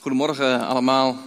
Goedemorgen allemaal.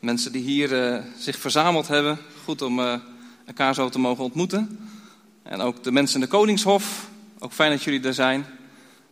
Mensen die hier uh, zich verzameld hebben. Goed om uh, elkaar zo te mogen ontmoeten. En ook de mensen in de Koningshof. Ook fijn dat jullie er zijn.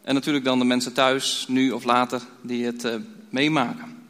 En natuurlijk dan de mensen thuis, nu of later, die het uh, meemaken.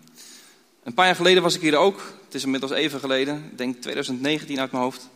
Een paar jaar geleden was ik hier ook. Het is inmiddels even geleden. Ik denk 2019 uit mijn hoofd.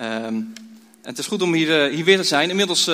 Um, het is goed om hier, hier weer te zijn. Inmiddels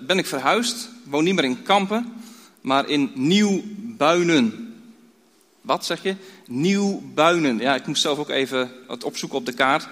ben ik verhuisd. Ik woon niet meer in Kampen, maar in Nieuw-Buinen. Wat zeg je? Nieuw-Buinen. Ja, ik moest zelf ook even het opzoeken op de kaart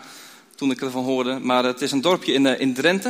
toen ik ervan hoorde. Maar het is een dorpje in, in Drenthe.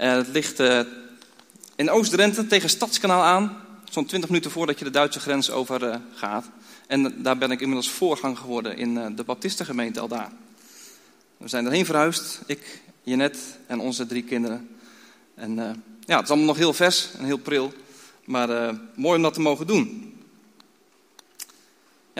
Uh, het ligt uh, in Oost-Drenthe tegen Stadskanaal aan. Zo'n 20 minuten voordat je de Duitse grens over gaat. En daar ben ik inmiddels voorgang geworden in de Baptistengemeente al daar. We zijn erheen verhuisd, ik, Jenet en onze drie kinderen. En ja, het is allemaal nog heel vers en heel pril. Maar mooi om dat te mogen doen.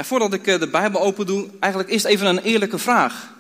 Voordat ik de Bijbel open doe, eigenlijk eerst even een eerlijke vraag.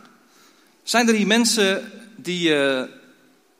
Zijn er hier mensen die, uh,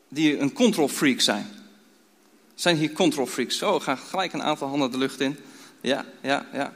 die een control freak zijn? Zijn hier control freaks? Oh, ga gelijk een aantal handen de lucht in. Ja, ja, ja.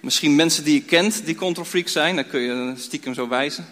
Misschien mensen die je kent die control freaks zijn, dan kun je stiekem zo wijzen.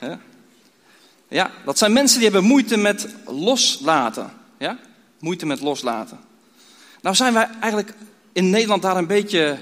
Ja, ja dat zijn mensen die hebben moeite met loslaten. Ja? Moeite met loslaten. Nou zijn wij eigenlijk in Nederland daar een beetje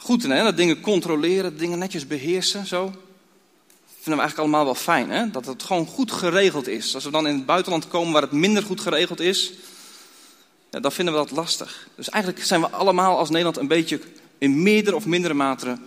goed hè? dat dingen controleren, dingen netjes beheersen, zo. Vinden we eigenlijk allemaal wel fijn, hè? dat het gewoon goed geregeld is. Als we dan in het buitenland komen waar het minder goed geregeld is, ja, dan vinden we dat lastig. Dus eigenlijk zijn we allemaal als Nederland een beetje in meerdere of mindere mate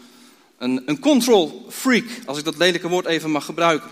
een, een control freak, als ik dat lelijke woord even mag gebruiken.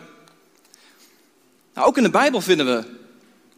Nou, ook in de Bijbel vinden we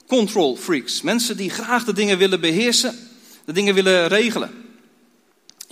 control freaks. Mensen die graag de dingen willen beheersen, de dingen willen regelen.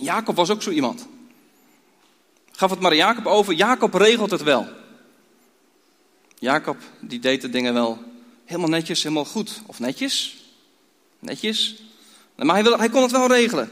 Jacob was ook zo iemand. Gaf het maar aan Jacob over. Jacob regelt het wel. Jacob die deed de dingen wel helemaal netjes, helemaal goed. Of netjes? Netjes. Maar hij, wil, hij kon het wel regelen.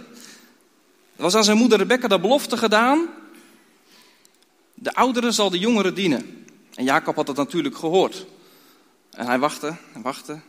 Er was aan zijn moeder Rebecca de belofte gedaan. De oudere zal de jongere dienen. En Jacob had het natuurlijk gehoord. En hij wachtte en wachtte.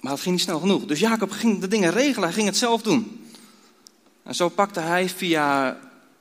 Maar het ging niet snel genoeg. Dus Jacob ging de dingen regelen. Hij ging het zelf doen. En zo pakte hij via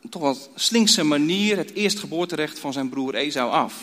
toch wat slinkse manier het eerstgeboorterecht van zijn broer Esau af.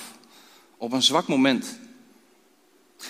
Op een zwak moment.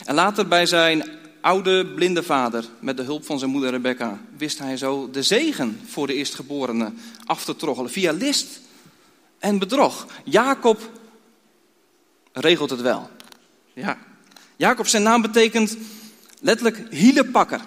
En later bij zijn oude blinde vader, met de hulp van zijn moeder Rebecca, wist hij zo de zegen voor de eerstgeborene af te troggelen. Via list en bedrog. Jacob regelt het wel. Ja. Jacob, zijn naam betekent letterlijk hielenpakker.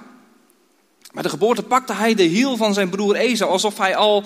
Bij de geboorte pakte hij de hiel van zijn broer Esau, alsof hij al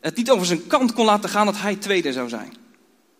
het niet over zijn kant kon laten gaan dat hij tweede zou zijn.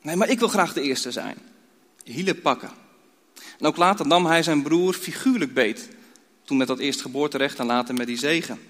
Nee, maar ik wil graag de eerste zijn. Hielen pakken. En ook later nam hij zijn broer figuurlijk beet. Toen met dat eerste geboorterecht en later met die zegen.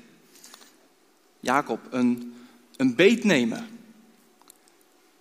Jacob, een, een beetnemer.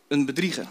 Een bedrieger.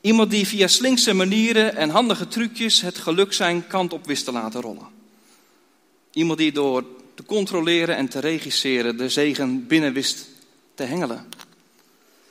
Iemand die via slinkse manieren en handige trucjes het geluk zijn kant op wist te laten rollen. Iemand die door te controleren en te regisseren de zegen binnen wist te hengelen.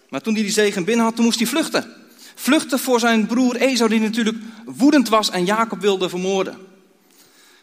Maar toen hij die zegen binnen had, toen moest hij vluchten. Vluchten voor zijn broer Esau, die natuurlijk woedend was en Jacob wilde vermoorden.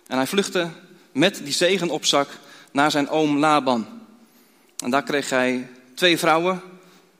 En hij vluchtte met die zegen op zak naar zijn oom Laban. En daar kreeg hij twee vrouwen,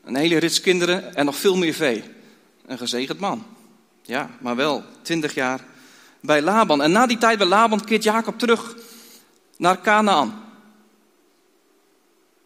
een hele rits kinderen en nog veel meer vee. Een gezegend man. Ja, maar wel twintig jaar bij Laban. En na die tijd bij Laban keert Jacob terug naar Canaan.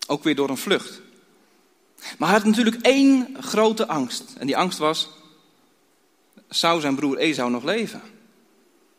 Ook weer door een vlucht. Maar hij had natuurlijk één grote angst. En die angst was, zou zijn broer Esau nog leven?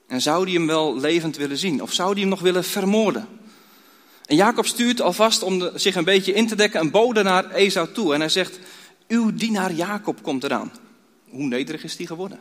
En zou hij hem wel levend willen zien? Of zou hij hem nog willen vermoorden? En Jacob stuurt alvast om zich een beetje in te dekken een bode naar Esau toe. En hij zegt, uw dienaar Jacob komt eraan. Hoe nederig is die geworden?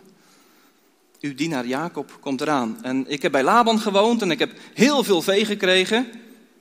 Uw dienaar Jacob komt eraan. En ik heb bij Laban gewoond en ik heb heel veel vee gekregen.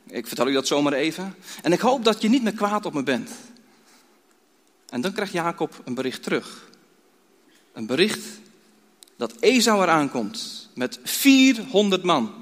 Ik vertel u dat zomaar even. En ik hoop dat je niet meer kwaad op me bent. En dan krijgt Jacob een bericht terug. Een bericht dat Esau eraan komt met 400 man.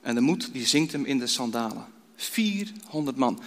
En de moed die zingt hem in de sandalen. 400 man.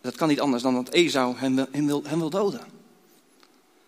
Dat kan niet anders dan dat Esau hem wil, hem wil, hem wil doden.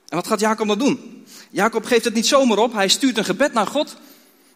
En wat gaat Jacob dan doen? Jacob geeft het niet zomaar op. Hij stuurt een gebed naar God.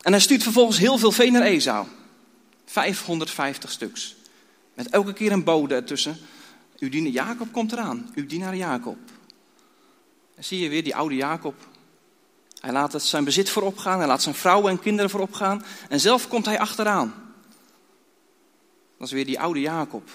En hij stuurt vervolgens heel veel vee naar Esau. 550 stuks. Met elke keer een bode ertussen. Uw dienaar Jacob komt eraan. Uw dienaar Jacob. En zie je weer die oude Jacob. Hij laat zijn bezit voorop gaan. Hij laat zijn vrouwen en kinderen voorop gaan. En zelf komt hij achteraan. Dat is weer die oude Jacob.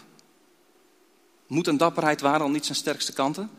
Moed en dapperheid waren al niet zijn sterkste kanten.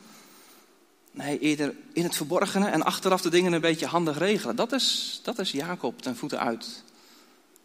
Nee, eerder in het verborgene en achteraf de dingen een beetje handig regelen. Dat is, dat is Jacob ten voeten uit.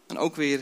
En ook weer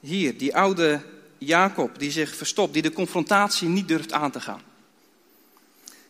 hier, die oude Jacob die zich verstopt, die de confrontatie niet durft aan te gaan.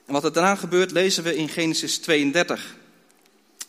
En wat er daarna gebeurt, lezen we in Genesis 32.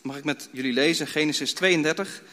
Mag ik met jullie lezen, Genesis 32.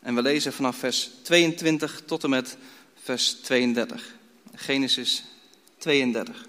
En we lezen vanaf vers 22 tot en met vers 32. Genesis 32.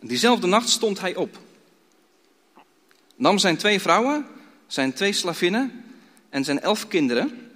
Diezelfde nacht stond hij op, nam zijn twee vrouwen, zijn twee slavinnen en zijn elf kinderen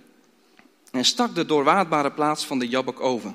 en stak de doorwaadbare plaats van de Jabbok over.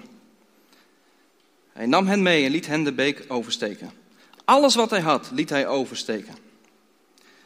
Hij nam hen mee en liet hen de beek oversteken. Alles wat hij had, liet hij oversteken.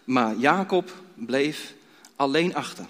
Maar Jacob bleef alleen achter.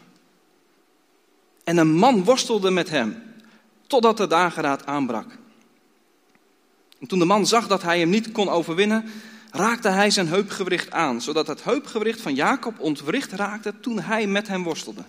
En een man worstelde met hem, totdat de dageraad aanbrak. En toen de man zag dat hij hem niet kon overwinnen, raakte hij zijn heupgewricht aan, zodat het heupgewricht van Jacob ontwricht raakte toen hij met hem worstelde.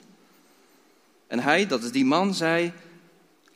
En hij, dat is die man, zei: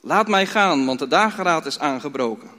Laat mij gaan, want de dageraad is aangebroken.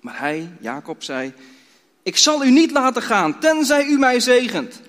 Maar hij, Jacob, zei: Ik zal u niet laten gaan, tenzij u mij zegent.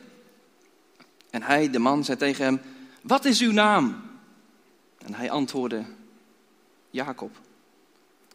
En hij, de man, zei tegen hem: Wat is uw naam? En hij antwoordde: Jacob.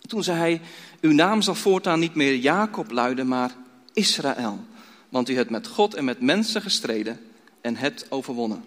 Toen zei hij: Uw naam zal voortaan niet meer Jacob luiden, maar Israël. Want u hebt met God en met mensen gestreden en hebt overwonnen.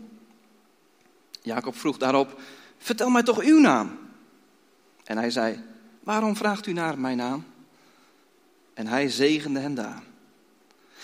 Jacob vroeg daarop: Vertel mij toch uw naam? En hij zei: Waarom vraagt u naar mijn naam? En hij zegende hen daar.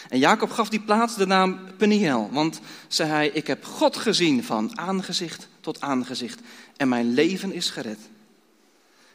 En Jacob gaf die plaats de naam Peniel, want zei hij: Ik heb God gezien van aangezicht tot aangezicht en mijn leven is gered.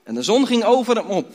En de zon ging over hem op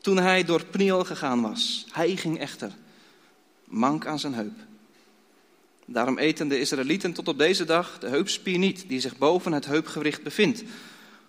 toen hij door Peniel gegaan was. Hij ging echter mank aan zijn heup. Daarom eten de Israëlieten tot op deze dag de heupspier niet, die zich boven het heupgewricht bevindt.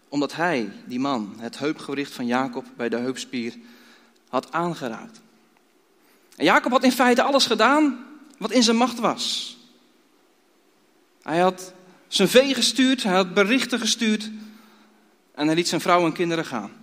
Omdat hij, die man, het heupgewricht van Jacob bij de heupspier had aangeraakt. En Jacob had in feite alles gedaan wat in zijn macht was. Hij had zijn vee gestuurd, hij had berichten gestuurd en hij liet zijn vrouw en kinderen gaan.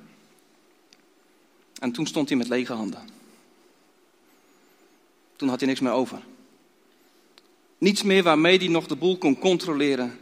En toen stond hij met lege handen. Toen had hij niks meer over. Niets meer waarmee hij nog de boel kon controleren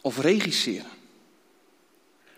of regisseren.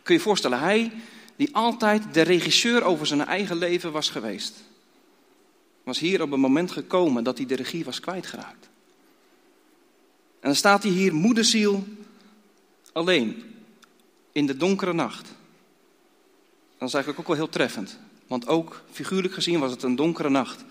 Kun je je voorstellen, hij die altijd de regisseur over zijn eigen leven was geweest, was hier op een moment gekomen dat hij de regie was kwijtgeraakt. En dan staat hij hier, moederziel, alleen, in de donkere nacht. Dat is eigenlijk ook wel heel treffend. Want ook figuurlijk gezien was het een donkere nacht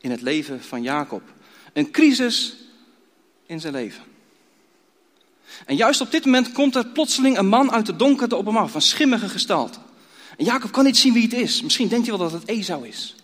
in het leven van Jacob. Een crisis in zijn leven. En juist op dit moment komt er plotseling een man uit de donkerte op hem af, een schimmige gestalte. En Jacob kan niet zien wie het is. Misschien denkt hij wel dat het Esau is.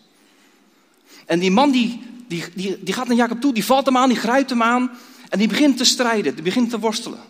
En die man die, die, die, die gaat naar Jacob toe, die valt hem aan, die grijpt hem aan en die begint te strijden, die begint te worstelen.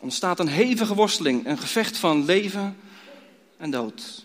Ontstaat een hevige worsteling, een gevecht van leven en dood.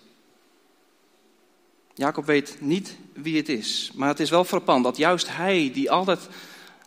Jacob weet niet wie het is, maar het is wel frappant dat juist hij, die altijd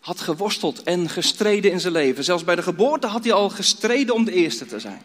had geworsteld en gestreden in zijn leven, zelfs bij de geboorte had hij al gestreden om de eerste te zijn,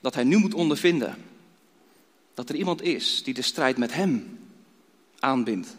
dat hij nu moet ondervinden dat er iemand is die de strijd met hem aanbindt.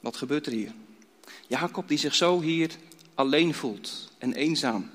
Wat gebeurt er hier? Jacob die zich zo hier alleen voelt en eenzaam.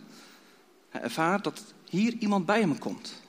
Hij ervaart dat hier iemand bij hem komt.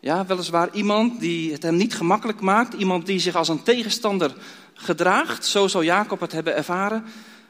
Ja, weliswaar iemand die het hem niet gemakkelijk maakt, iemand die zich als een tegenstander gedraagt, zo zal Jacob het hebben ervaren,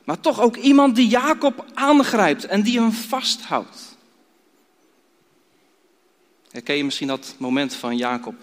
maar toch ook iemand die Jacob aangrijpt en die hem vasthoudt. Herken je misschien dat moment van Jacob?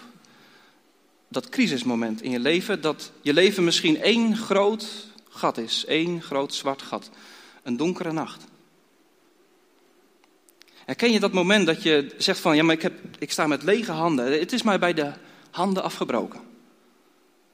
Dat crisismoment in je leven, dat je leven misschien één groot gat is, één groot zwart gat, een donkere nacht. Herken je dat moment dat je zegt van, ja maar ik, heb, ik sta met lege handen. Het is mij bij de handen afgebroken.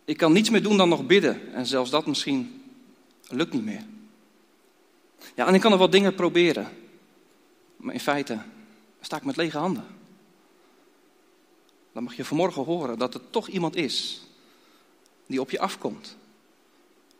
Ik kan niets meer doen dan nog bidden. En zelfs dat misschien lukt niet meer. Ja, en ik kan nog wat dingen proberen. Maar in feite sta ik met lege handen. Dan mag je vanmorgen horen dat er toch iemand is die op je afkomt.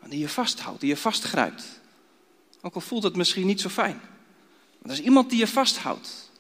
Die je vasthoudt, die je vastgrijpt. Ook al voelt het misschien niet zo fijn. Er is iemand die je vasthoudt.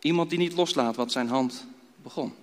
Iemand die niet loslaat wat zijn hand begon.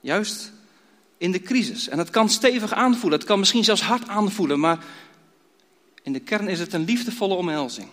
Juist in de crisis. En het kan stevig aanvoelen, het kan misschien zelfs hard aanvoelen, maar in de kern is het een liefdevolle omhelzing.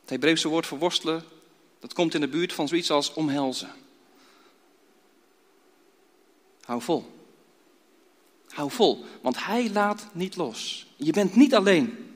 Het Hebreeuwse woord voor worstelen, dat komt in de buurt van zoiets als omhelzen. Hou vol. Hou vol, want hij laat niet los. Je bent niet alleen.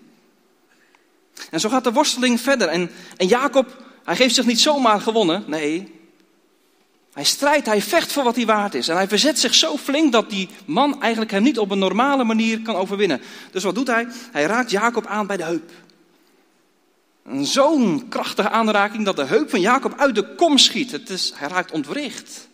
En zo gaat de worsteling verder. En, en Jacob, hij geeft zich niet zomaar gewonnen. Nee, hij strijdt, hij vecht voor wat hij waard is. En hij verzet zich zo flink dat die man eigenlijk hem niet op een normale manier kan overwinnen. Dus wat doet hij? Hij raakt Jacob aan bij de heup. Zo'n krachtige aanraking dat de heup van Jacob uit de kom schiet. Het is, hij raakt ontwricht.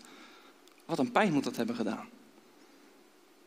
Wat een pijn moet dat hebben gedaan.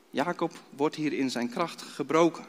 Jacob wordt hier in zijn kracht gebroken.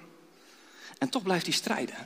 En toch blijft hij strijden.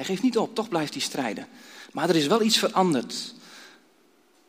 Hij geeft niet op, toch blijft hij strijden. Maar er is wel iets veranderd.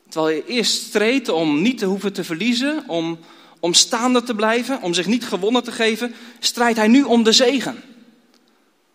Terwijl hij eerst streed om niet te hoeven te verliezen, om, om staande te blijven, om zich niet gewonnen te geven, strijdt hij nu om de zegen.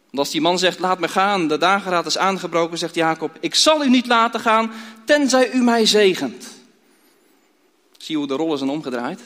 Want als die man zegt, laat me gaan, de dageraad is aangebroken, zegt Jacob, ik zal u niet laten gaan, tenzij u mij zegent. Zie hoe de rollen zijn omgedraaid?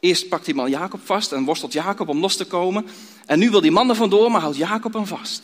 Eerst pakt die man Jacob vast en worstelt Jacob om los te komen. En nu wil die man er vandoor, maar houdt Jacob hem vast.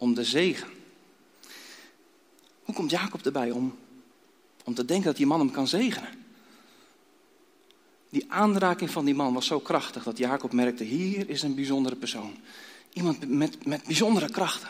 Om de zegen. Hoe komt Jacob erbij om om te denken dat die man hem kan zegenen. Die aanraking van die man was zo krachtig dat Jacob merkte, hier is een bijzondere persoon. Iemand met, met bijzondere krachten.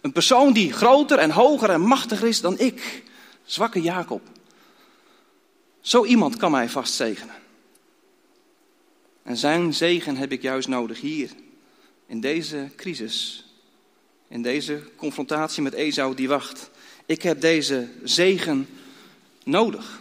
Een persoon die groter en hoger en machtiger is dan ik. Zwakke Jacob. Zo iemand kan mij vast zegenen. En zijn zegen heb ik juist nodig hier, in deze crisis, in deze confrontatie met Esau die wacht. Ik heb deze zegen nodig.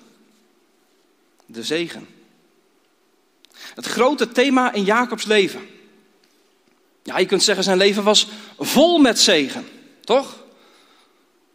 De zegen. Het grote thema in Jacobs leven. Ja, je kunt zeggen zijn leven was vol met zegen, toch?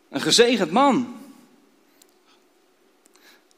Een gezegend man.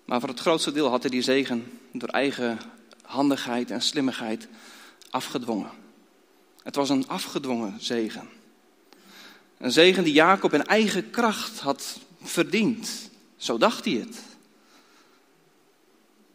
Maar voor het grootste deel had hij die zegen door eigen handigheid en slimmigheid afgedwongen. Het was een afgedwongen zegen. Een zegen die Jacob in eigen kracht had verdiend. Zo dacht hij het.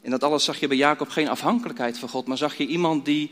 In dat alles zag je bij Jacob geen afhankelijkheid van God, maar zag je iemand die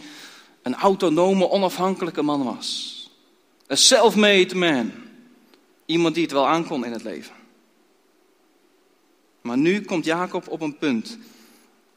een autonome, onafhankelijke man was. Een self-made man. Iemand die het wel aankon in het leven. Maar nu komt Jacob op een punt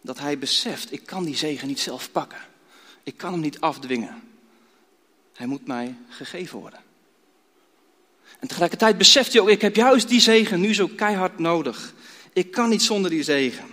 dat hij beseft, ik kan die zegen niet zelf pakken. Ik kan hem niet afdwingen. Hij moet mij gegeven worden. En tegelijkertijd beseft hij ook, ik heb juist die zegen nu zo keihard nodig. Ik kan niet zonder die zegen.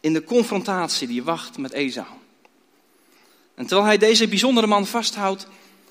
In de confrontatie die wacht met Esau. En terwijl hij deze bijzondere man vasthoudt,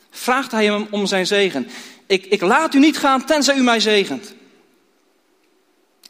vraagt hij hem om zijn zegen. Ik, ik laat u niet gaan tenzij u mij zegent.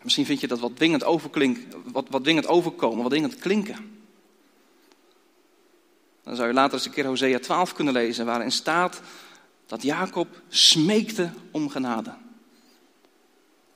Misschien vind je dat wat dwingend, wat, wat dwingend overkomen, wat dwingend klinken. Dan zou je later eens een keer Hosea 12 kunnen lezen, waarin staat dat Jacob smeekte om genade.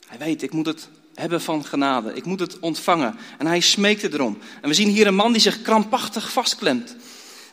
Hij weet, ik moet het hebben van genade. Ik moet het ontvangen. En hij smeekte erom. En we zien hier een man die zich krampachtig vastklemt.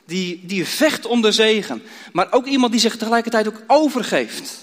Die, die vecht om de zegen. Maar ook iemand die zich tegelijkertijd ook overgeeft.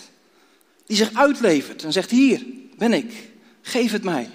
Die zich uitlevert en zegt, hier ben ik. Geef het mij.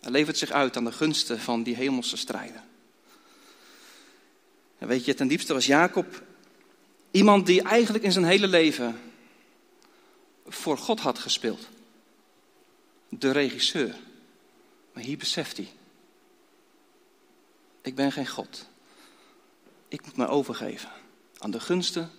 Hij levert zich uit aan de gunsten van die hemelse strijden. En weet je, ten diepste was Jacob Iemand die eigenlijk in zijn hele leven voor God had gespeeld. De regisseur. Maar hier beseft hij. Ik ben geen God. Ik moet me overgeven aan de gunsten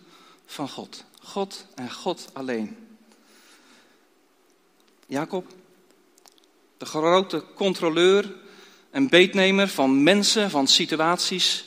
van God. God en God alleen. Jacob, de grote controleur en beetnemer van mensen, van situaties,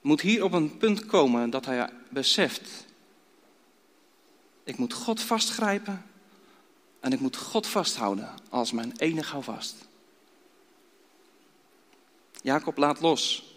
moet hier op een punt komen dat hij beseft. Ik moet God vastgrijpen en ik moet God vasthouden als mijn enig houvast. Jacob laat los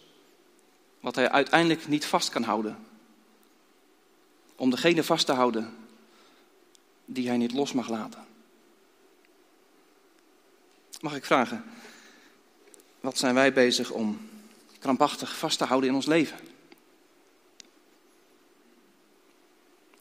wat hij uiteindelijk niet vast kan houden. om degene vast te houden die hij niet los mag laten. Mag ik vragen, wat zijn wij bezig om krampachtig vast te houden in ons leven?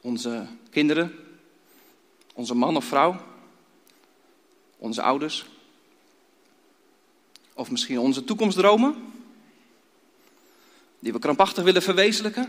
Onze kinderen, onze man of vrouw, onze ouders, of misschien onze toekomstdromen, die we krampachtig willen verwezenlijken,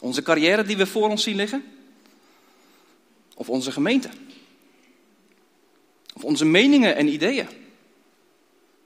onze carrière die we voor ons zien liggen, of onze gemeente, of onze meningen en ideeën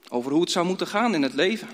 over hoe het zou moeten gaan in het leven.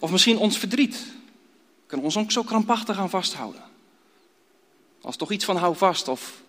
Of misschien ons verdriet. Kunnen ons ook zo krampachtig aan vasthouden. Als toch iets van hou vast of,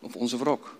of onze wrok.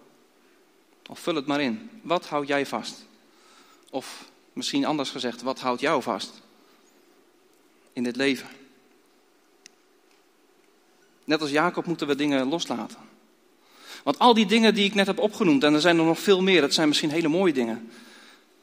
Of vul het maar in. Wat houd jij vast? Of misschien anders gezegd, wat houdt jou vast in dit leven? Net als Jacob moeten we dingen loslaten. Want al die dingen die ik net heb opgenoemd, en er zijn er nog veel meer, dat zijn misschien hele mooie dingen.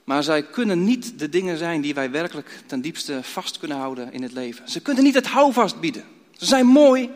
Maar zij kunnen niet de dingen zijn die wij werkelijk ten diepste vast kunnen houden in het leven. Ze kunnen niet het houvast bieden. Ze zijn mooi,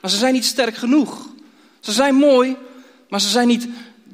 maar ze zijn niet sterk genoeg. Ze zijn mooi, maar ze zijn niet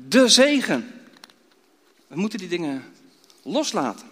de zegen. We moeten die dingen loslaten.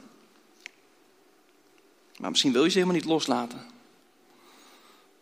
Maar misschien wil je ze helemaal niet loslaten.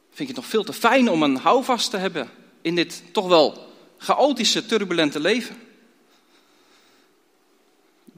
Vind je het nog veel te fijn om een houvast te hebben in dit toch wel chaotische, turbulente leven?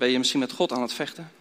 Ben je misschien met God aan het vechten?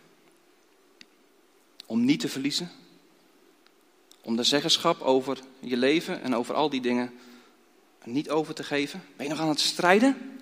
Om niet te verliezen? Om de zeggenschap over je leven en over al die dingen niet over te geven? Ben je nog aan het strijden?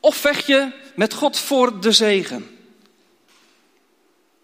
Of vecht je met God voor de zegen?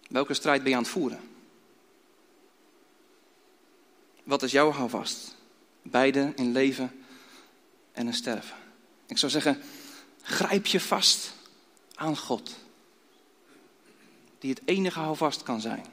Welke strijd ben je aan het voeren? Wat is jouw houvast? Beide in leven en in sterven. Ik zou zeggen, grijp je vast aan God. Die het enige houvast kan zijn.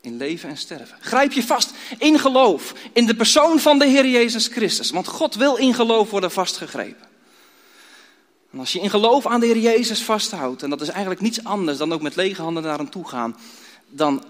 In leven en sterven. Grijp je vast in geloof. In de persoon van de Heer Jezus Christus. Want God wil in geloof worden vastgegrepen. En als je in geloof aan de Heer Jezus vasthoudt. En dat is eigenlijk niets anders dan ook met lege handen naar hem toe gaan. Dan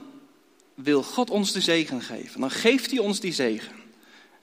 wil God ons de zegen geven. Dan geeft hij ons die zegen.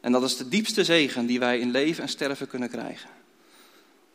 En dat is de diepste zegen die wij in leven en sterven kunnen krijgen.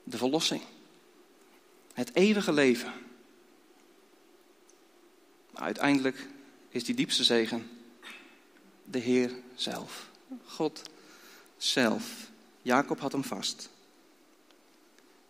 De verlossing. Het eeuwige leven. Maar uiteindelijk is die diepste zegen de Heer zelf. God zelf. Jacob had hem vast.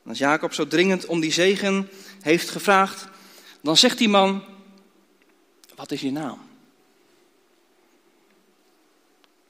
En als Jacob zo dringend om die zegen heeft gevraagd, dan zegt die man: Wat is je naam?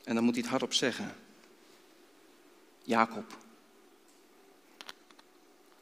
En dan moet hij het hardop zeggen: Jacob.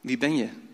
Wie ben je?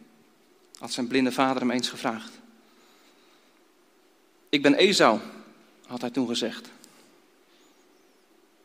Had zijn blinde vader hem eens gevraagd. Ik ben Esau, had hij toen gezegd.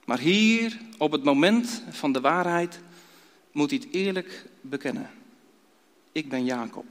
Maar hier, op het moment van de waarheid, moet hij het eerlijk bekennen. Ik ben Jacob.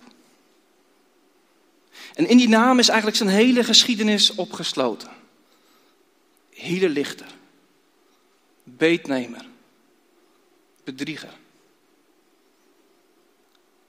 En in die naam is eigenlijk zijn hele geschiedenis opgesloten. Hele lichter, beetnemer, bedrieger.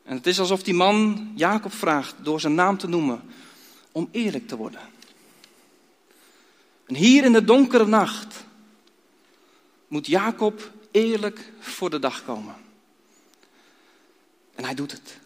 En het is alsof die man Jacob vraagt door zijn naam te noemen om eerlijk te worden. En hier in de donkere nacht moet Jacob eerlijk voor de dag komen. En hij doet het.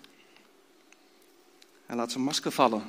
Hij laat zijn masker vallen.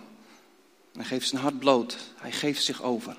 Hij geeft zijn hart bloot. Hij geeft zich over.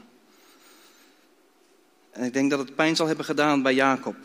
En ik denk dat het pijn zal hebben gedaan bij Jacob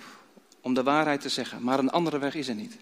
om de waarheid te zeggen. Maar een andere weg is er niet.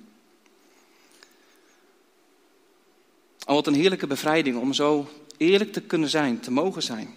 Al wat een heerlijke bevrijding om zo eerlijk te kunnen zijn, te mogen zijn.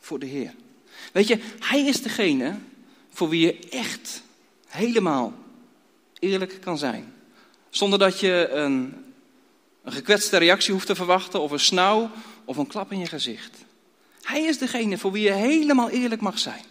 Voor de Heer. Weet je, Hij is degene voor wie je echt helemaal eerlijk kan zijn. Zonder dat je een, een gekwetste reactie hoeft te verwachten, of een snauw, of een klap in je gezicht. Hij is degene voor wie je helemaal eerlijk mag zijn.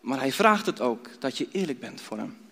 Maar hij vraagt het ook dat je eerlijk bent voor hem.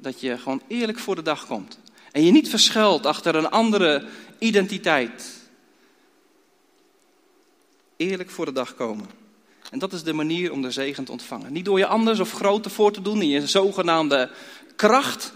Dat je gewoon eerlijk voor de dag komt. En je niet verschuilt achter een andere identiteit. Eerlijk voor de dag komen. En dat is de manier om de zegen te ontvangen. Niet door je anders of groter voor te doen in je zogenaamde kracht.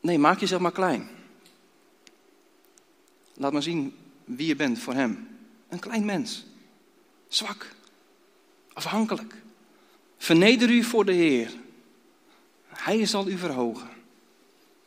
Nee, maak jezelf maar klein. Laat maar zien wie je bent voor Hem. Een klein mens. Zwak. Afhankelijk. Verneder u voor de Heer. Hij zal u verhogen.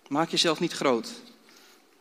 Maak jezelf niet groot.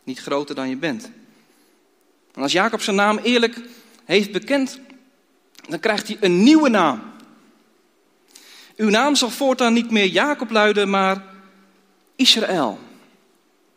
Niet groter dan je bent. En als Jacob zijn naam eerlijk heeft bekend, dan krijgt hij een nieuwe naam. Uw naam zal voortaan niet meer Jacob luiden, maar Israël.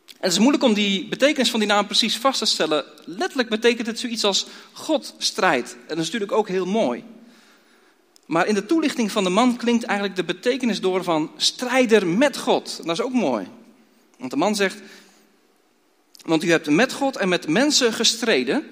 En het is moeilijk om die betekenis van die naam precies vast te stellen. Letterlijk betekent het zoiets als God strijdt. En dat is natuurlijk ook heel mooi. Maar in de toelichting van de man klinkt eigenlijk de betekenis door van strijder met God. Dat is ook mooi. Want de man zegt, want u hebt met God en met mensen gestreden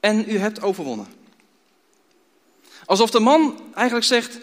en u hebt overwonnen. Alsof de man eigenlijk zegt,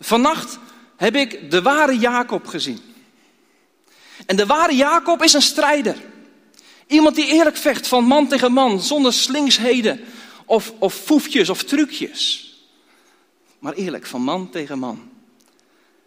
vannacht heb ik de ware Jacob gezien. En de ware Jacob is een strijder. Iemand die eerlijk vecht van man tegen man, zonder slinksheden of, of foefjes of trucjes. Maar eerlijk, van man tegen man.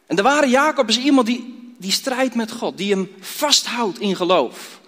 En de ware Jacob is iemand die, die strijdt met God, die hem vasthoudt in geloof.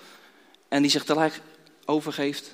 En die zich tegelijk overgeeft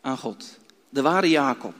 aan God. De ware Jacob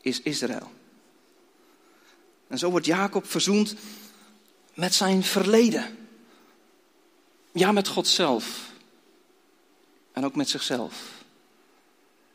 is Israël. En zo wordt Jacob verzoend met zijn verleden. Ja, met God zelf. En ook met zichzelf.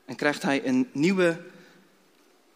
En krijgt hij een nieuwe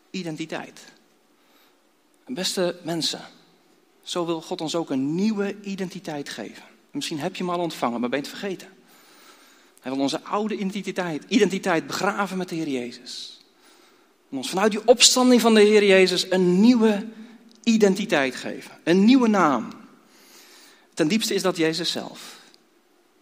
identiteit. Beste mensen, zo wil God ons ook een nieuwe identiteit geven. Misschien heb je hem al ontvangen, maar ben je het vergeten. Hij wil onze oude identiteit, identiteit begraven met de Heer Jezus. En ons vanuit die opstanding van de Heer Jezus een nieuwe identiteit geven. Een nieuwe naam. Ten diepste is dat Jezus zelf.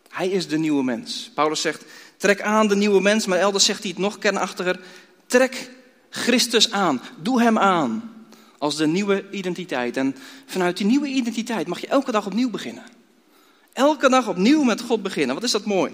Hij is de nieuwe mens. Paulus zegt, trek aan de nieuwe mens, maar elders zegt hij het nog kernachtiger. Trek Christus aan, doe hem aan als de nieuwe identiteit. En vanuit die nieuwe identiteit mag je elke dag opnieuw beginnen. Elke dag opnieuw met God beginnen. Wat is dat mooi.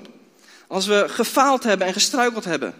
Als we gefaald hebben en gestruikeld hebben,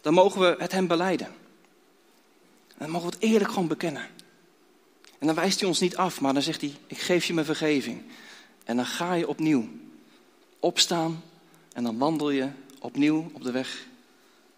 dan mogen we het hem beleiden. En dan mogen we het eerlijk gewoon bekennen. En dan wijst hij ons niet af, maar dan zegt hij, ik geef je mijn vergeving. En dan ga je opnieuw opstaan en dan wandel je opnieuw op de weg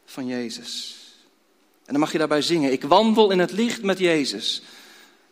van Jezus. En dan mag je daarbij zingen, ik wandel in het licht met Jezus.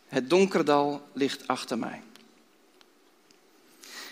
Het donkere dal ligt achter mij.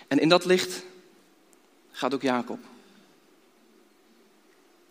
En in dat licht gaat ook Jacob.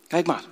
Kijk maar,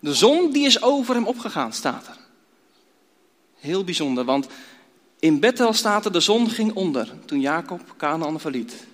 de zon die is over hem opgegaan, staat er. Heel bijzonder, want in Bethel staat er, de zon ging onder toen Jacob Canaan verliet.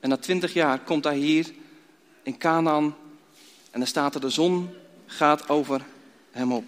En na twintig jaar komt hij hier in Canaan en dan staat er, de zon gaat over hem op.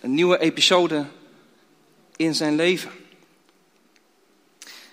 Een nieuwe episode in zijn leven.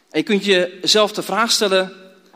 En je kunt jezelf de vraag stellen,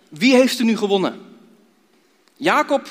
wie heeft er nu gewonnen? Jacob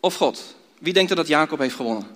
of God? Wie denkt er dat Jacob heeft gewonnen?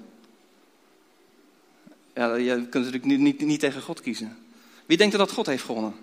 Ja, je kunt natuurlijk niet, niet, niet tegen God kiezen. Wie denkt er dat God heeft gewonnen?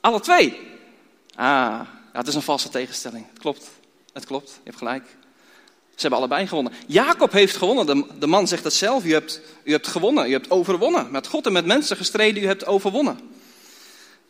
Alle twee. Ah, het is een valse tegenstelling. Klopt. Het klopt. Je hebt gelijk. Ze hebben allebei gewonnen. Jacob heeft gewonnen. De, de man zegt het zelf. U hebt, u hebt gewonnen. U hebt overwonnen. Met God en met mensen gestreden. U hebt overwonnen.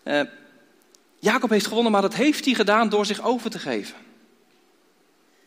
Uh, Jacob heeft gewonnen, maar dat heeft hij gedaan door zich over te geven.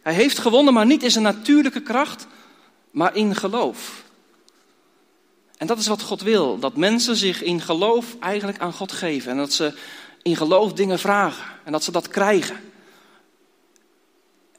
Hij heeft gewonnen, maar niet in zijn natuurlijke kracht, maar in geloof. En dat is wat God wil: dat mensen zich in geloof eigenlijk aan God geven. En dat ze in geloof dingen vragen. En dat ze dat krijgen.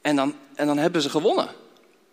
En dan, en dan hebben ze gewonnen.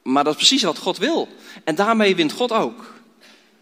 Maar dat is precies wat God wil. En daarmee wint God ook.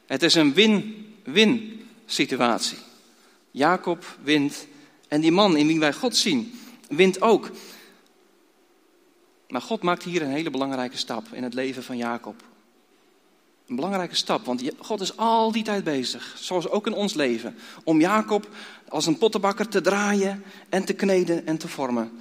Het is een win-win situatie. Jacob wint en die man in wie wij God zien, wint ook. Maar God maakt hier een hele belangrijke stap in het leven van Jacob. Een belangrijke stap, want God is al die tijd bezig, zoals ook in ons leven, om Jacob als een pottenbakker te draaien en te kneden en te vormen.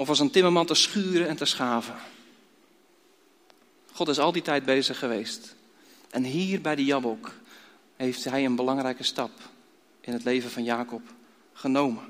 Of als een timmerman te schuren en te schaven. God is al die tijd bezig geweest. En hier bij de Jabok heeft hij een belangrijke stap in het leven van Jacob genomen.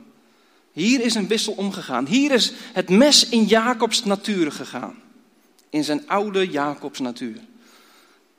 Hier is een wissel omgegaan. Hier is het mes in Jacobs natuur gegaan. In zijn oude Jacobs natuur.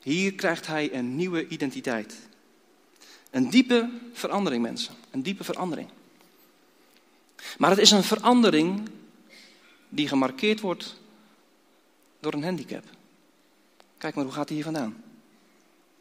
Hier krijgt hij een nieuwe identiteit. Een diepe verandering, mensen. Een diepe verandering. Maar het is een verandering die gemarkeerd wordt door een handicap. Kijk maar, hoe gaat hij hier vandaan?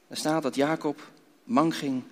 Er staat dat Jacob mank ging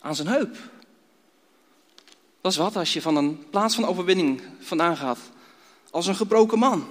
aan zijn heup. Dat is wat als je van een plaats van overwinning vandaan gaat. Als een gebroken man.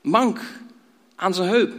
Mank aan zijn heup.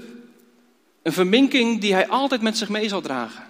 Een verminking die hij altijd met zich mee zal dragen.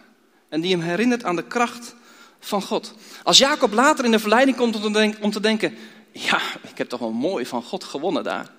En die hem herinnert aan de kracht van God. Als Jacob later in de verleiding komt om te denken: ja, ik heb toch wel mooi van God gewonnen daar.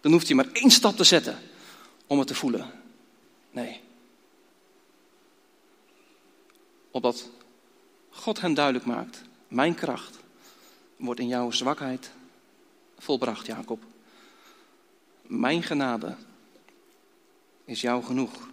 Dan hoeft hij maar één stap te zetten om het te voelen. Nee. Opdat God hem duidelijk maakt: mijn kracht wordt in jouw zwakheid volbracht, Jacob. Mijn genade is jou genoeg,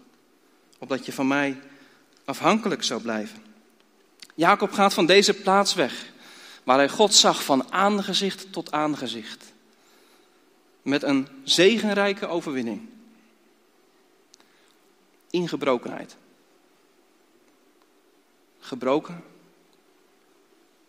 opdat je van mij afhankelijk zou blijven. Jacob gaat van deze plaats weg, waar hij God zag van aangezicht tot aangezicht, met een zegenrijke overwinning, in gebrokenheid. Gebroken,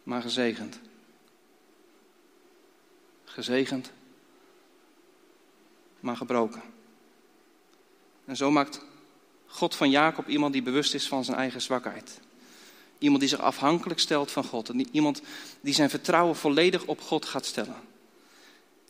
maar gezegend. Gezegend, maar gebroken. En zo maakt God van Jacob iemand die bewust is van zijn eigen zwakheid. Iemand die zich afhankelijk stelt van God. Iemand die zijn vertrouwen volledig op God gaat stellen.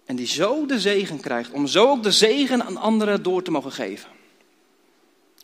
En die zo de zegen krijgt, om zo ook de zegen aan anderen door te mogen geven.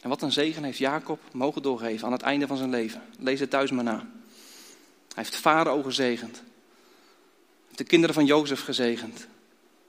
En wat een zegen heeft Jacob mogen doorgeven aan het einde van zijn leven. Lees het thuis maar na. Hij heeft Farao gezegend. Hij heeft de kinderen van Jozef gezegend.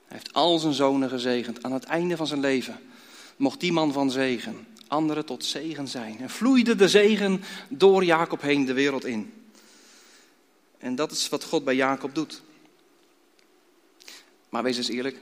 Hij heeft al zijn zonen gezegend. Aan het einde van zijn leven mocht die man van zegen anderen tot zegen zijn. En vloeide de zegen door Jacob heen de wereld in. En dat is wat God bij Jacob doet. Maar wees eens eerlijk.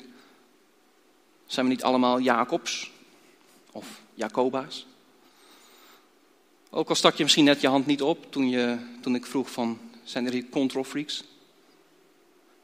Zijn we niet allemaal Jacobs? Of Jacoba's? Ook al stak je misschien net je hand niet op toen, je, toen ik vroeg van, zijn er hier control freaks?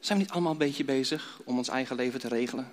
Zijn we niet allemaal een beetje bezig om ons eigen leven te regelen?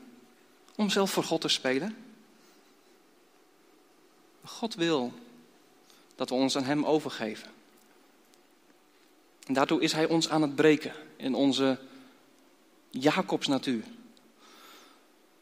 Om zelf voor God te spelen? God wil dat we ons aan Hem overgeven. En daartoe is Hij ons aan het breken in onze Jacobs natuur.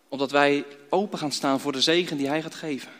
Opdat wij open gaan staan voor de zegen die Hij gaat geven.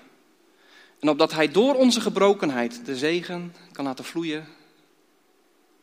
En opdat Hij door onze gebrokenheid de zegen kan laten vloeien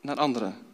naar anderen.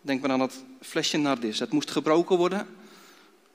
Denk maar aan dat flesje nardis. Het moest gebroken worden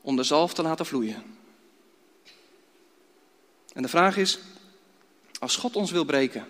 om de zalf te laten vloeien. En de vraag is, als God ons wil breken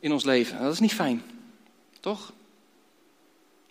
in ons leven, dat is niet fijn, toch?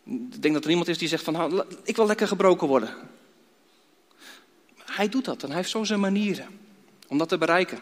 Ik denk dat er iemand is die zegt van, nou, ik wil lekker gebroken worden. Hij doet dat en hij heeft zo zijn manieren om dat te bereiken.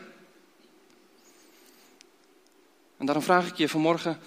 En daarom vraag ik je vanmorgen,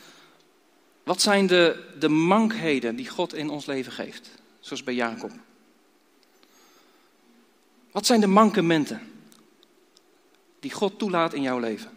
wat zijn de, de mankheden die God in ons leven geeft? Zoals bij Jacob. Wat zijn de mankementen? Die God toelaat in jouw leven?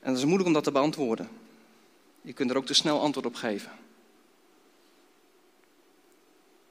En dat is moeilijk om dat te beantwoorden. Je kunt er ook te snel antwoord op geven.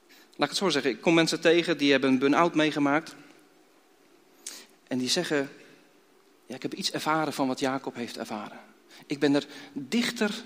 Laat ik het zo zeggen, ik kom mensen tegen die hebben een burn-out meegemaakt. En die zeggen, ja, ik heb iets ervaren van wat Jacob heeft ervaren. Ik ben er dichter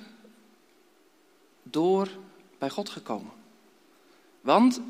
door bij God gekomen. Want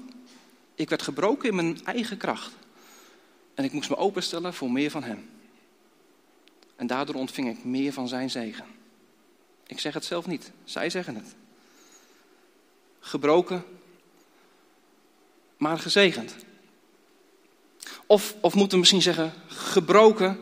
ik werd gebroken in mijn eigen kracht. En ik moest me openstellen voor meer van Hem. En daardoor ontving ik meer van Zijn zegen. Ik zeg het zelf niet, zij zeggen het. Gebroken, maar gezegend. Of, of moeten we misschien zeggen, gebroken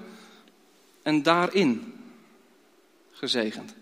en daarin gezegend.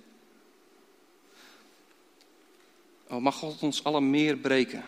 Oh, mag God ons allen meer breken.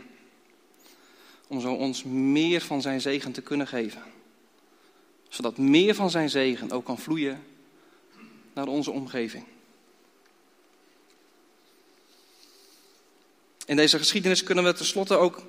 Om zo ons meer van zijn zegen te kunnen geven zodat meer van zijn zegen ook kan vloeien naar onze omgeving. In deze geschiedenis kunnen we tenslotte ook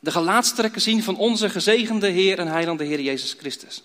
de gelaatstrekken zien van onze gezegende Heer en Heilande Heer Jezus Christus.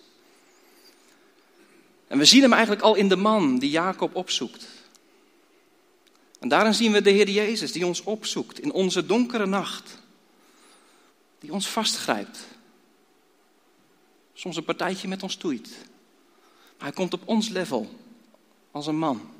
En we zien hem eigenlijk al in de man die Jacob opzoekt. En daarin zien we de Heer Jezus die ons opzoekt in onze donkere nacht. Die ons vastgrijpt soms een partijtje met ons toeit. Maar hij komt op ons level als een man.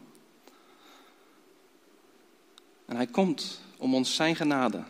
En hij komt om ons zijn genade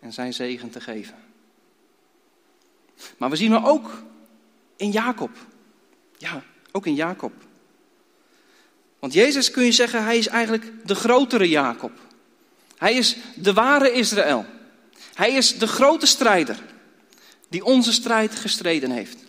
en zijn zegen te geven. Maar we zien hem ook in Jacob. Ja, ook in Jacob. Want Jezus kun je zeggen, hij is eigenlijk de grotere Jacob. Hij is de ware Israël. Hij is de grote strijder die onze strijd gestreden heeft.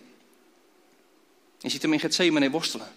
Je ziet hem in Gethsemane worstelen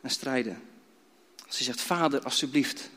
en strijden. Hij zegt, vader, alsjeblieft.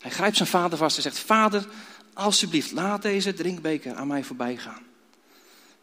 Hij grijpt zijn vader vast en zegt, vader, alsjeblieft, laat deze drinkbeker aan mij voorbij gaan.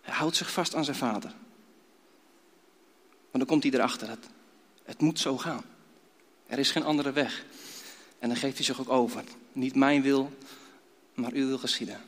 Hij houdt zich vast aan zijn vader. Maar dan komt hij erachter, het, het moet zo gaan. Er is geen andere weg. En dan geeft hij zich ook over. Niet mijn wil, maar uw wil geschieden.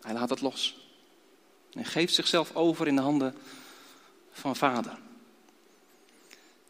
Hij laat het los. En geeft zichzelf over in de handen van vader.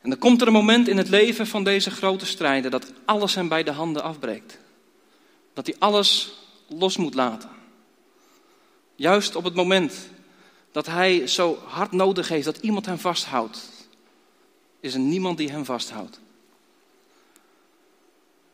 En dan komt er een moment in het leven van deze grote strijder dat alles hem bij de handen afbreekt. Dat hij alles los moet laten. Juist op het moment dat hij zo hard nodig heeft dat iemand hem vasthoudt, is er niemand die hem vasthoudt.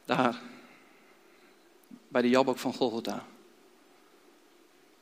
Daar, bij de Jabok van Golgotha,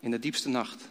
in de diepste nacht,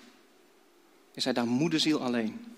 is hij daar moederziel alleen.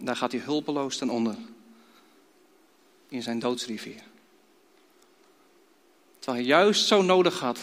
Daar gaat hij hulpeloos ten onder in zijn doodsrivier. Terwijl hij juist zo nodig had,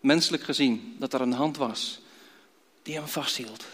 menselijk gezien, dat er een hand was die hem vasthield.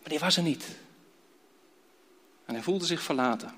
Maar die was er niet. En hij voelde zich verlaten.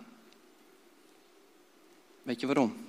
Weet je waarom?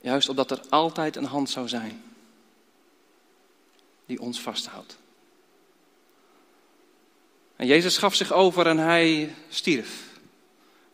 Juist omdat er altijd een hand zou zijn die ons vasthoudt. En Jezus gaf zich over en hij stierf.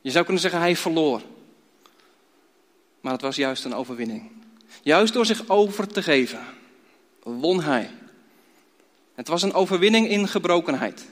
Je zou kunnen zeggen hij verloor. Maar het was juist een overwinning. Juist door zich over te geven, won hij. Het was een overwinning in gebrokenheid.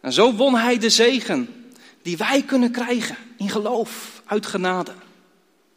En zo won hij de zegen die wij kunnen krijgen in geloof, uit genade.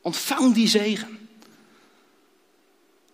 Ontvang die zegen.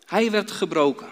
Hij werd gebroken,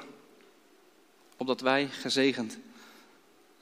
opdat wij gezegend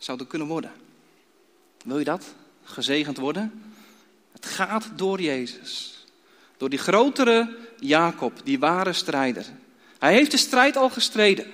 zouden kunnen worden. Wil je dat? Gezegend worden? Het gaat door Jezus. Door die grotere Jacob, die ware strijder. Hij heeft de strijd al gestreden.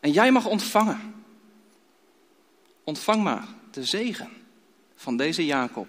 En jij mag ontvangen. Ontvang maar de zegen van deze Jacob.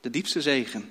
De diepste zegen.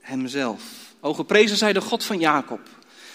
Hemzelf. O geprezen zij de God van Jacob.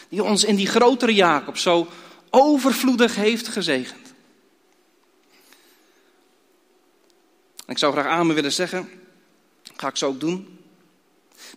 Die ons in die grotere Jacob zo overvloedig heeft gezegend. Ik zou graag amen willen zeggen. Ga ik zo ook doen.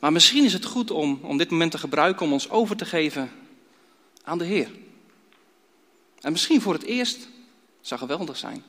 Maar misschien is het goed om, om dit moment te gebruiken om ons over te geven aan de Heer. En misschien voor het eerst, zou geweldig zijn.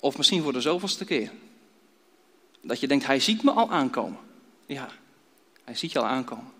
Of misschien voor de zoveelste keer. Dat je denkt, hij ziet me al aankomen. Ja, hij ziet je al aankomen.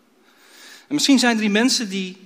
En misschien zijn er die mensen die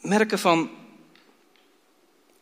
merken van,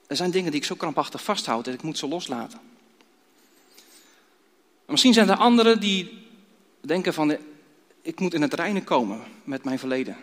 er zijn dingen die ik zo krampachtig vasthoud dat ik moet ze loslaten. Misschien zijn er anderen die denken van, ik moet in het reinen komen met mijn verleden.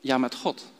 Ja, met God.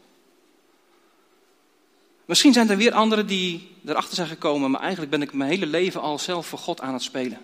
Misschien zijn er weer anderen die erachter zijn gekomen, maar eigenlijk ben ik mijn hele leven al zelf voor God aan het spelen.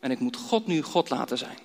En ik moet God nu God laten zijn.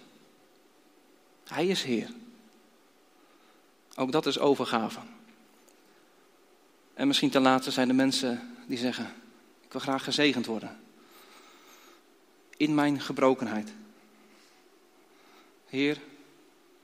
Hij is Heer. Ook dat is overgave. En misschien ten laatste zijn er mensen die zeggen: Ik wil graag gezegend worden. In mijn gebrokenheid. Heer,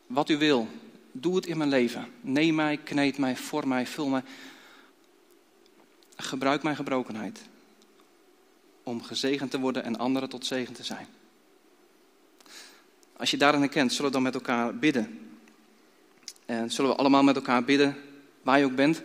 wat u wil, doe het in mijn leven. Neem mij, kneed mij, vorm mij, vul mij. Gebruik mijn gebrokenheid om gezegend te worden en anderen tot zegen te zijn. Als je daarin herkent, zullen we dan met elkaar bidden. En zullen we allemaal met elkaar bidden, waar je ook bent.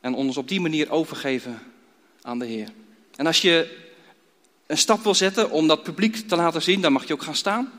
En ons op die manier overgeven aan de Heer. En als je een stap wil zetten om dat publiek te laten zien, dan mag je ook gaan staan.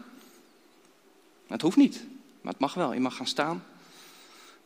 Het hoeft niet, maar het mag wel. Je mag gaan staan.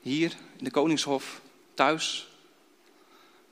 Hier in de Koningshof, thuis,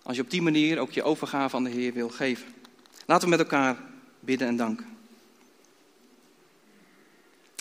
als je op die manier ook je overgave aan de Heer wil geven. Laten we met elkaar bidden en danken.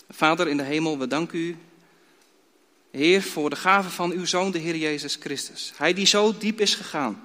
Vader in de hemel, we danken u, Heer, voor de gave van uw Zoon, de Heer Jezus Christus. Hij die zo diep is gegaan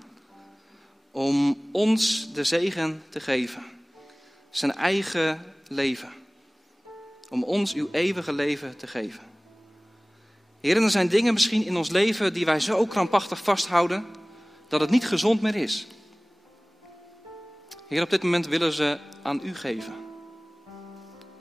om ons de zegen te geven. Zijn eigen leven. om ons uw eeuwige leven te geven. Heer, er zijn dingen misschien in ons leven die wij zo krampachtig vasthouden dat het niet gezond meer is. Heer, op dit moment willen ze aan u geven.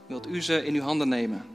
Wilt u ze in uw handen nemen?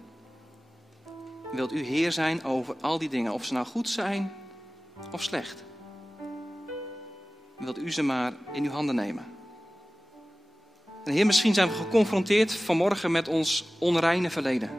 Wilt u Heer zijn over al die dingen, of ze nou goed zijn of slecht? Wilt u ze maar in uw handen nemen? En Heer, misschien zijn we geconfronteerd vanmorgen met ons onreine verleden.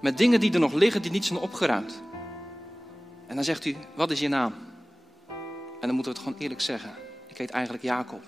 Met dingen die er nog liggen die niet zijn opgeruimd. En dan zegt u, wat is je naam? En dan moeten we het gewoon eerlijk zeggen. Ik heet eigenlijk Jacob.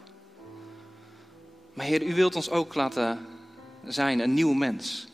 Maar Heer, u wilt ons ook laten zijn een nieuw mens.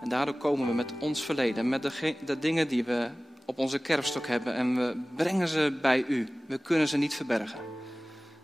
En daardoor komen we met ons verleden, met de, de dingen die we op onze kerfstok hebben en we brengen ze bij u. We kunnen ze niet verbergen.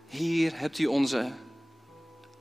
Hier hebt u onze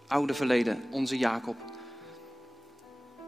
oude verleden, onze Jacob.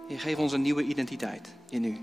Je geeft ons een nieuwe identiteit in u.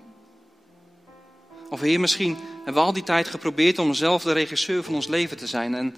Of Heer, misschien hebben we al die tijd geprobeerd om zelf de regisseur van ons leven te zijn. En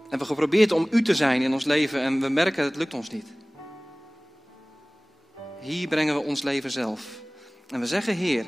hebben we geprobeerd om u te zijn in ons leven en we merken het lukt ons niet. Hier brengen we ons leven zelf. En we zeggen, Heer,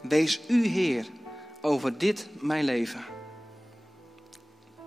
wees u Heer over dit mijn leven.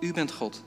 U bent God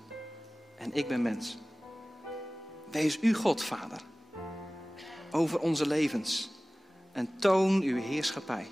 en ik ben mens. Wees u God, Vader, over onze levens en toon uw heerschappij.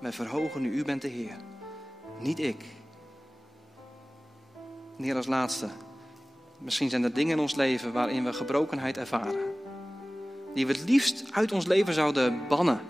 Wij verhogen u, u bent de Heer, niet ik. Neer als laatste, misschien zijn er dingen in ons leven waarin we gebrokenheid ervaren. Die we het liefst uit ons leven zouden bannen.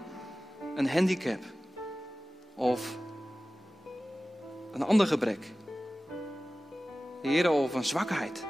Een handicap of een ander gebrek. Heer, of een zwakheid.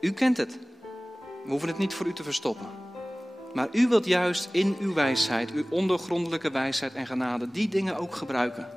U kent het. We hoeven het niet voor u te verstoppen. Maar u wilt juist in uw wijsheid, uw ondergrondelijke wijsheid en genade, die dingen ook gebruiken.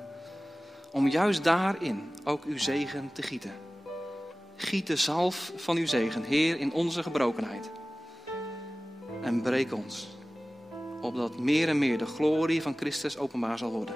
Om juist daarin ook uw zegen te gieten. Giet de zalf van uw zegen, Heer, in onze gebrokenheid. En breek ons, opdat meer en meer de glorie van Christus openbaar zal worden.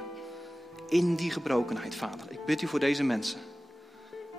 In die gebrokenheid, Vader. Ik bid u voor deze mensen.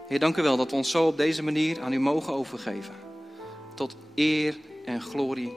Heer, dank u wel dat we ons zo op deze manier aan u mogen overgeven. Tot eer en glorie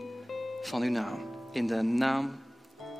van uw naam. In de naam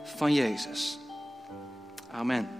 van Jezus. Amen.